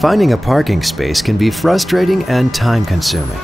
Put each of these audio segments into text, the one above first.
Finding a parking space can be frustrating and time-consuming.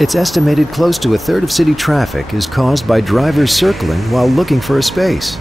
It's estimated close to a third of city traffic is caused by drivers circling while looking for a space.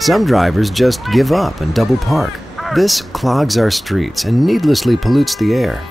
Some drivers just give up and double park. This clogs our streets and needlessly pollutes the air.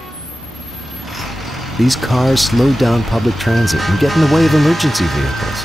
These cars slow down public transit and get in the way of emergency vehicles.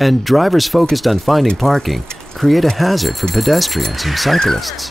And drivers focused on finding parking create a hazard for pedestrians and cyclists.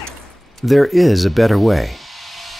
There is a better way.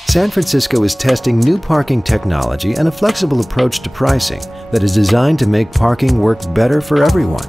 San Francisco is testing new parking technology and a flexible approach to pricing that is designed to make parking work better for everyone.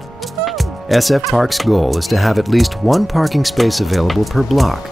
SF Park's goal is to have at least one parking space available per block.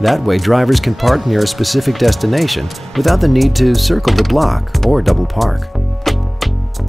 That way drivers can park near a specific destination without the need to circle the block or double park.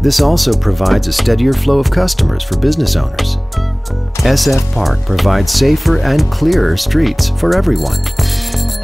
This also provides a steadier flow of customers for business owners. SF Park provides safer and clearer streets for everyone.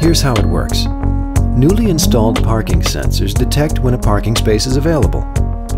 Here's how it works. Newly installed parking sensors detect when a parking space is available.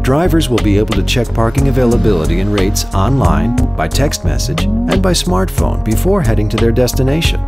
Drivers will be able to check parking availability and rates online, by text message, and by smartphone before heading to their destination.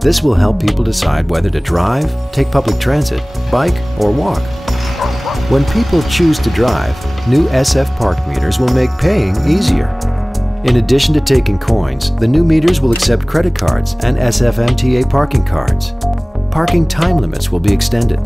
This will help people decide whether to drive, take public transit, bike, or walk. When people choose to drive, new SF Park meters will make paying easier. In addition to taking coins, the new meters will accept credit cards and SFMTA parking cards parking time limits will be extended.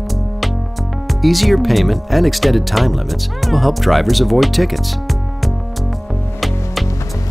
Easier payment and extended time limits will help drivers avoid tickets.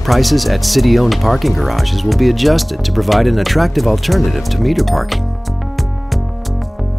Prices at city-owned parking garages will be adjusted to provide an attractive alternative to meter parking.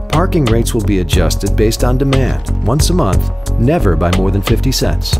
Parking rates will be adjusted based on demand, once a month, never by more than 50 cents.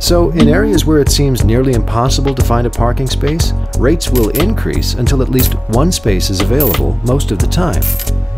So, in areas where it seems nearly impossible to find a parking space, rates will increase until at least one space is available most of the time.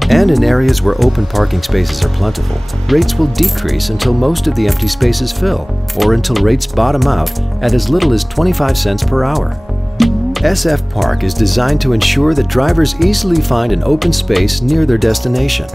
And in areas where open parking spaces are plentiful, rates will decrease until most of the empty spaces fill, or until rates bottom out at as little as 25 cents per hour. SF Park is designed to ensure that drivers easily find an open space near their destination.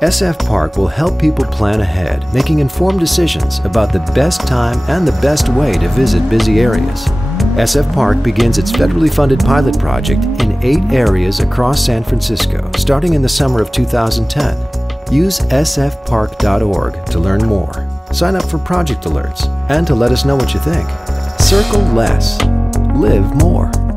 SF Park will help people plan ahead, making informed decisions about the best time and the best way to visit busy areas. SF Park begins its federally funded pilot project in eight areas across San Francisco, starting in the summer of 2010. Use sfpark.org to learn more. Sign up for project alerts and to let us know what you think. Circle less. Live more.